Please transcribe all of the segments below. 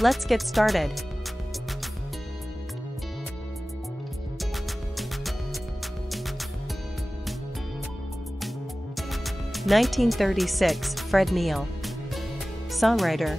Let's get started. Nineteen thirty-six, Fred Neil. Songwriter.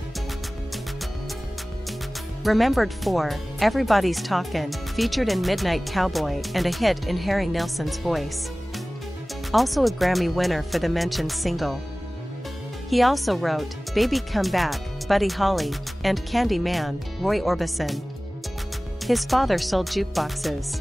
Remembered for Everybody's Talkin', featured in Midnight Cowboy and a hit in Harry Nilsson's voice. Also a Grammy winner for the mentioned single. He also wrote Baby Come Back, Buddy Holly, and Candy Man, Roy Orbison. His father sold jukeboxes.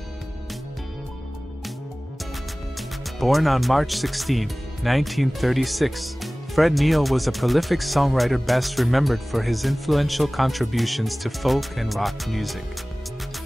Born on March 16, 1936, Fred Neil was a prolific songwriter best remembered for his influential contributions to folk and rock music.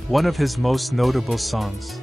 One of his most notable songs,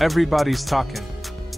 Everybody's Talkin',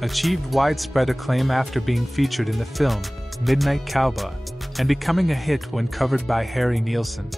achieved widespread acclaim after being featured in the film Midnight Cowboy and becoming a hit when covered by Harry Nilsson.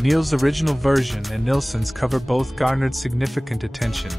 Neil's original version and Nilsson's cover both garnered significant attention,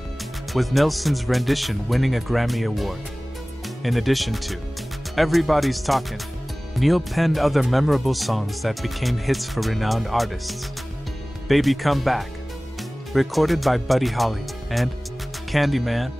with Nilsson's rendition winning a Grammy Award. In addition to Everybody's Talkin', Neil penned other memorable songs that became hits for renowned artists. Baby Come Back, recorded by Buddy Holly, and Candyman,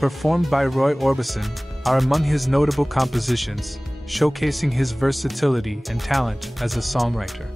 performed by Roy Orbison, are among his notable compositions, showcasing his versatility and talent as a songwriter.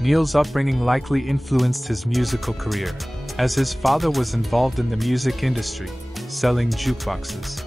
Neil's upbringing likely influenced his musical career, as his father was involved in the music industry, selling jukeboxes.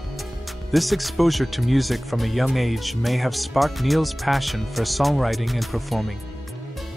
This exposure to music from a young age may have sparked Neil's passion for songwriting and performing.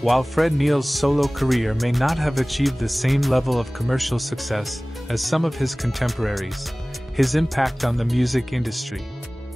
While Fred Neil's solo career may not have achieved the same level of commercial success as some of his contemporaries, his impact on the music industry,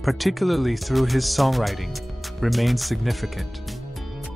particularly through his songwriting, remains significant.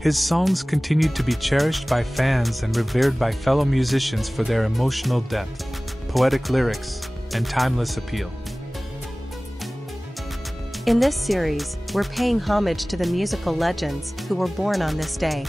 His songs continued to be cherished by fans and revered by fellow musicians for their emotional depth, poetic lyrics, and timeless appeal. In this series, we're paying homage to the musical legends who were born on this day.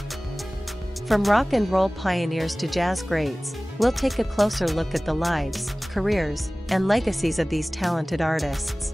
From rock and roll pioneers to jazz greats, we'll take a closer look at the lives, careers, and legacies of these talented artists.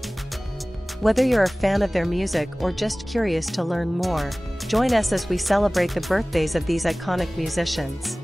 Whether you're a fan of their music or just curious to learn more, join us as we celebrate the birthdays of these iconic musicians.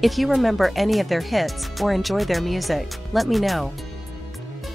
If you remember any of their hits or enjoy their music, let me know.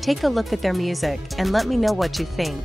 Take a look at their music and let me know what you think.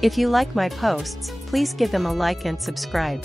If you like my posts, please give them a like and subscribe.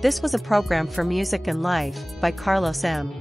This was a program for Music and Life by Karlos M.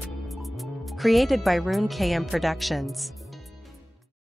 Created by Rune KM Productions.